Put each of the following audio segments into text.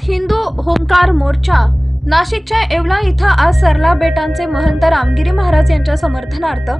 हिंदू होमकार मोर्चा. नाशिकच्या येवला इथं आज सरला बेटांचे महंत रामगिरी महाराज यांच्या समर्थनार्थ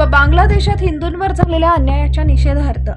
व बांगलादेशात हिंदूंवर झालेल्या अन्यायाच्या निषेधार्थ.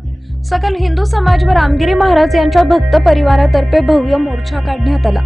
सकल हिंदू समाज व रामगिरी महाराज यांच्या भक्त परिवारातर्फे भव्य मोर्चा काढण्यात आला.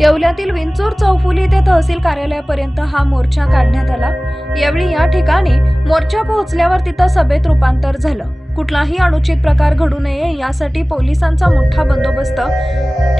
येवल्यातील विंचूर चौफुली ते तहसील कार्यालयापर्यंत हा मोर्चा काढण्यात आला. यावेळी या ठिकाणी मोर्चा पोहोचल्यावर तिथं सभेत रूपांतर झालं. कुठलाही अनुचित प्रकार घडू नये यासाठी पोलिसांचा मोठा बंदोबस्त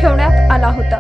ठेवण्यात आला होता.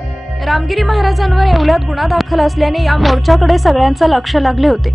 रामगिरी महाराजांवर येवल्यात गुन्हा दाखल असल्याने या मोर्चाकडे सगळ्यांचं लक्ष लागले होते.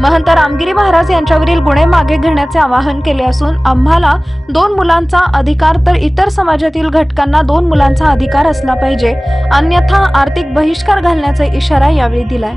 महंत रामगिरी महाराज यांच्यावरील गुन्हे मागे घेण्याचे आवाहन केले असून आम्हाला दोन मुलांचा अधिकार तर इतर समाजातील घटकांना दोन मुलांचा अधिकार असला पाहिजे अन्यथा आर्थिक बहिष्कार घालण्याचा इशारा यावेळी दिलाय.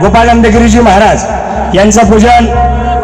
गोपाळनंदगिरीजी महाराज यांचं पूजन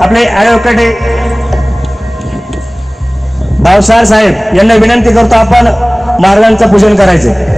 आपले ॲडव्होकेट भावसार साहेब यांना विनंती करतो आपण महाराजांचं पूजन करायचं.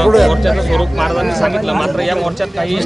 मोर्चाचं स्वरूप महाराजांनी सांगितलं. मात्र या मोर्चात काही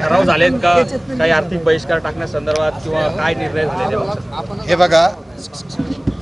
ठराव झालेत का? काही आर्थिक बहिष्कार टाकण्यासंदर्भात किंवा काय निर्णय झाले? हे बघा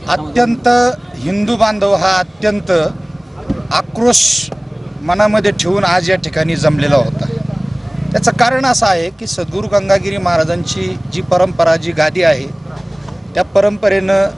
अत्यंत हिंदू बांधव हा अत्यंत आक्रोश मनामध्ये ठेवून आज या ठिकाणी जमलेला होता. त्याचं कारण असं आहे की सद्गुरू गंगागिरी महाराजांची जी परंपरा जी गादी आहे त्या परंपरेनं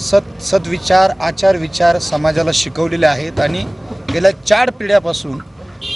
सत सद्विचार आचार विचार समाजाला शिकवलेले आहेत आणि गेल्या चार पिढ्यापासून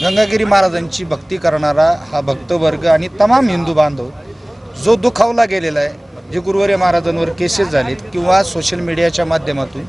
गंगागिरी महाराजांची भक्ती करणारा हा भक्तवर्ग आणि तमाम हिंदू बांधव जो दुखावला गेलेला आहे जे गुरुवारी महाराजांवर केसेस झालेत किंवा सोशल मीडियाच्या माध्यमातून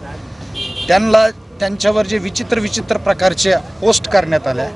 त्यांना त्यांच्यावर जे विचित्र विचित्र प्रकारच्या पोस्ट करण्यात आल्या.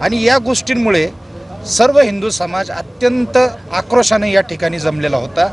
आणि या गोष्टींमुळे सर्व हिंदू समाज अत्यंत आक्रोशाने या ठिकाणी जमलेला होता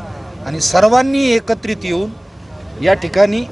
आणि सर्वांनी एकत्रित येऊन या ठिकाणी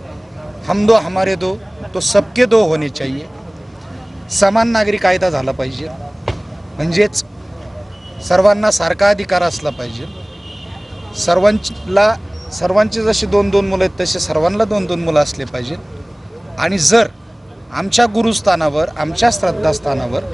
हम दो हमारे दो तो सबके दो होणे चाहिए। समान नागरी कायदा झाला पाहिजे। म्हणजेच सर्वांना सारखा अधिकार असला पाहिजे। सर्वांला सर्वांचे जसे दोन दोन मुलं आहेत तसे सर्वांना दोन दोन मुलं असले पाहिजेत आणि जर आमच्या गुरुस्थानावर आमच्या श्रद्धास्थानावर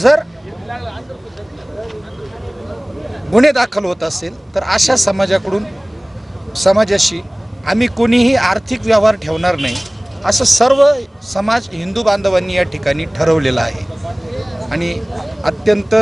जर गुन्हे दाखल होत असेल तर अशा समाजाकडून समाजाशी आम्ही कोणीही आर्थिक व्यवहार ठेवणार नाही असं सर्व समाज हिंदू बांधवांनी या ठिकाणी ठरवलेलं आहे. आणि अत्यंत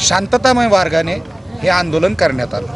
शांततामय मार्गाने हे आंदोलन करण्यात आलं.